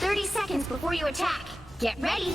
Thirty seconds before you attack. Get ready.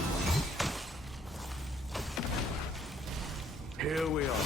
Here we are,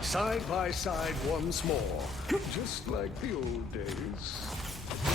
side by side once more, just like the old days.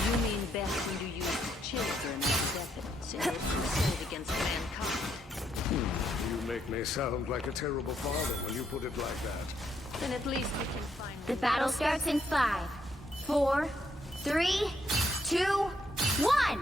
You mean back when you used children as weapons in your crusade against mankind? Hmm, you make me sound like a terrible father when you put it like that. Then at least we can find The battle starts in five, four, three, two, one.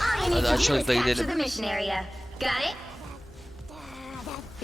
All you need Hadi to do is açılık da capture gidelim. the mission area. Got it?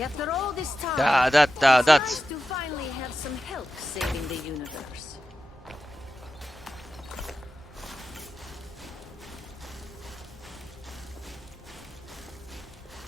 After all this time, Da dat da it's dat. nice to finally have some help saving the universe.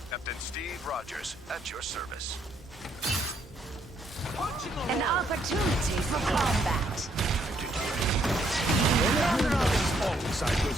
Captain Steve Rogers, at your service. An opportunity for combat.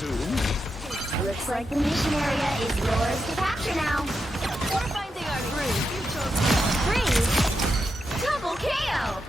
False, Looks like the mission area is yours to capture now. We're finding our groove. Freeze! Double KO!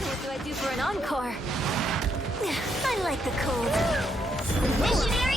What do I do for an encore? I like the cold. The mission area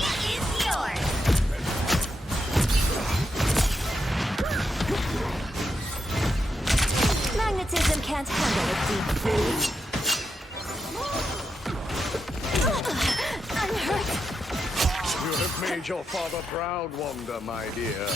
father proud, Wanda, my dear.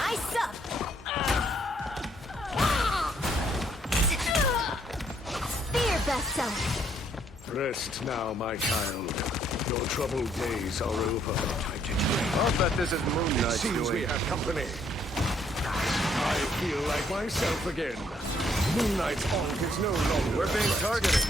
I up. Fear vessel. Rest now, my child. Your troubled days are over. I'll bet this is Moon It Knight's seems we have company. I feel like myself again. Moon Knight's honk is no longer. We're being targeted.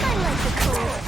I like the cold.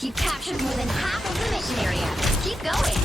You captured more than half of the mission area. Keep going.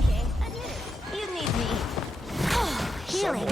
Okay, I get it. You need me. Oh, healing.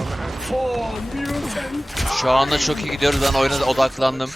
Four mutant Şu anda çok iyi gidiyoruz. Ben oyuna odaklandım.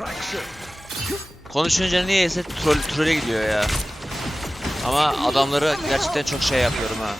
Konuşunca niyeyse troll, trolle gidiyor ya. Ama adamları gerçekten çok şey yapıyorum ha.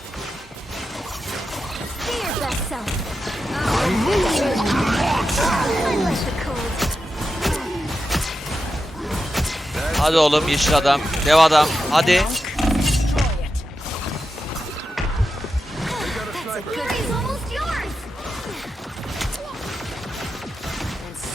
Hadi oğlum yeşil adam, dev adam. Hadi.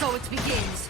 So it begins.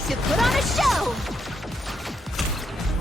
Ready to put on a show.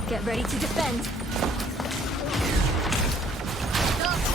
Get ready to defend.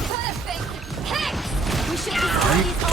Perfect. Hex! We should be these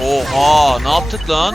Oha ne yaptık lan?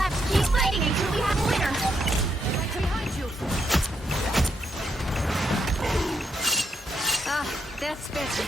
Ah, that's better.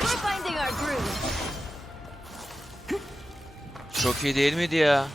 We're finding our groove. Çok iyi değil miydi ya?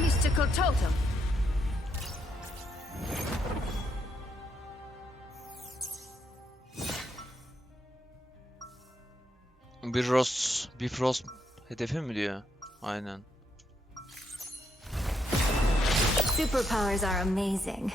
Huh. A mystical totem. Bir Rost, bir Frost hedefi mi diyor? Aynen. Superpowers are amazing.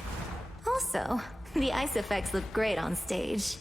Also, the ice effects look great on stage.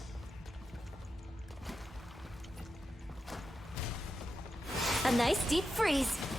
A nice deep freeze.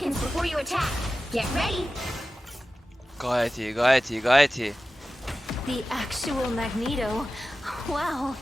30 seconds before you attack. Get ready. Gayet iyi, gayet iyi, gayet iyi. The actual Magneto. Wow.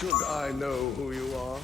Should I know who you are?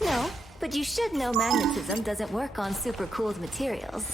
No, but you should know magnetism doesn't work on super cooled materials.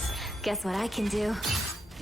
Guess what I can do?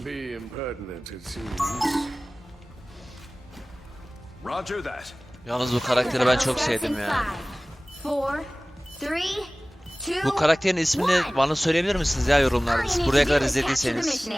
Be impertinent, it seems. Roger that. Yalnız bu karakteri ben çok sevdim in ya. five, four, three, two, Bu karakterin ismini one. bana söyleyebilir misiniz ya yorumlarda? buraya kadar izlediyseniz.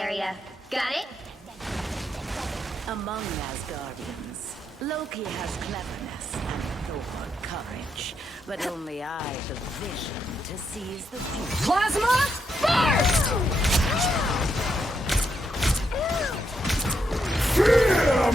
Among Asgardians, Loki has cleverness and Thor courage, but only I the vision to seize the future. Plasma burst!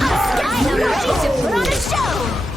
I am ready to put on a show!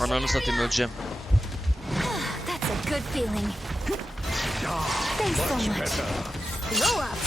Ananı satayım öleceğim. That's a good feeling. Thanks so much. Roll up.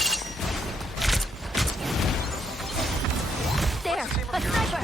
There, a sniper.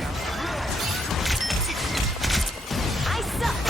I suck.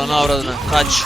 Ananı avradını. Kaç.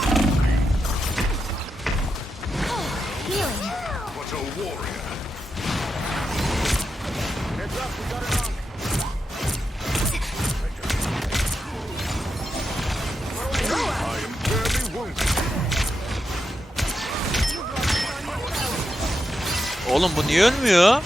Oğlum bu niye ölmüyor?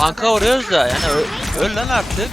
Tanka vuruyoruz da yani ö- öl lan artık.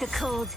The cold.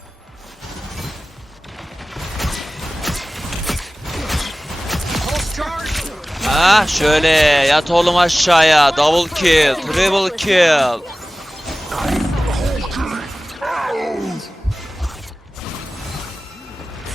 Ha şöyle yat oğlum aşağıya. Double kill, triple kill.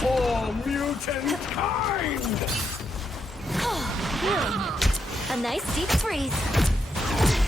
For mutant kind! A nice deep freeze.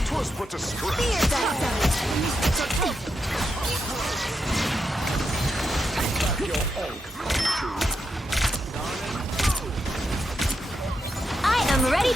Twas but a scratch.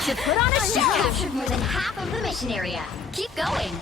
To put on a You show. captured more than half of the mission area. Keep going.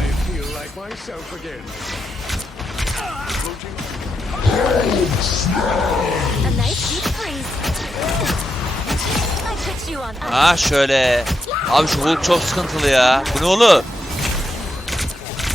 I feel like myself again. A nice deep you. Ha şöyle. Abi şu Hulk çok sıkıntılı ya. Bu ne oğlum?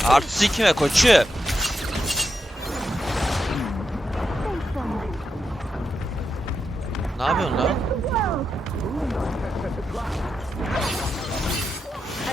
Artı kime koçu? Ne yapıyorsun lan? A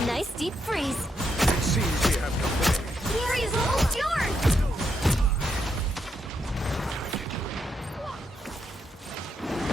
nice deep freeze. It seems we have company. The area is almost yours.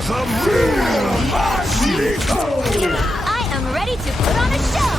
The moon haunts! I am ready to put on a show.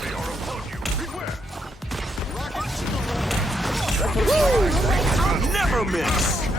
They are upon you. Beware! Never miss!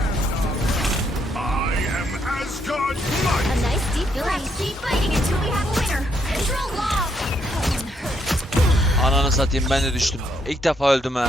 Ananı satayım ben de düştüm. İlk defa öldüm ha.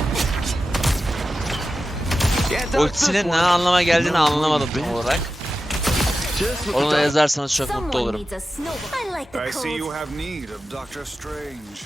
Ultisinin ne anlama geldiğini anlamadım tam olarak. Onu da yazarsanız çok mutlu olurum. needs a snowball. I like the I see you cold. have need of Doctor Strange.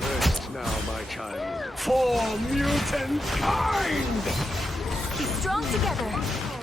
Rest now, my child. For mutant kind! Be strong together.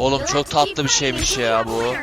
Oğlum çok tatlı bir şeymiş ya bu.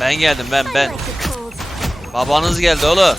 Ben geldim ben ben. Babanız geldi oğlum.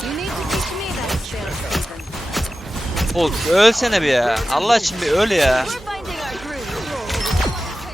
Hulk ölsene bir ya. Allah için bir öl ya.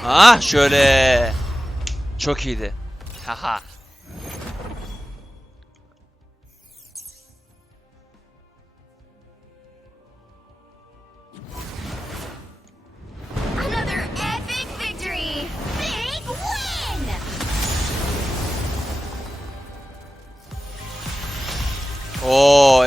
Ha şöyle. Çok iyiydi. Haha.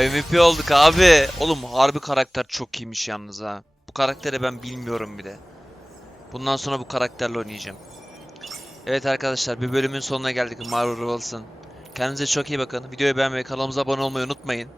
MVP olduk abi. Oğlum harbi karakter çok iyiymiş yalnız ha. Bu karakteri ben bilmiyorum bile. Bundan sonra bu karakterle oynayacağım. Evet arkadaşlar bir bölümün sonuna geldik Marvel Rivals'ın. Kendinize çok iyi bakın. Videoyu beğenmeyi, kanalımıza abone olmayı unutmayın.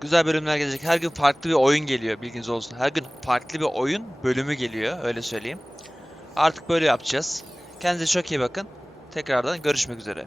Güzel bölümler gelecek. Her gün farklı bir oyun geliyor bilginiz olsun. Her gün farklı bir oyun bölümü geliyor öyle söyleyeyim. Artık böyle yapacağız. Kendinize çok iyi bakın. Tekrardan görüşmek üzere.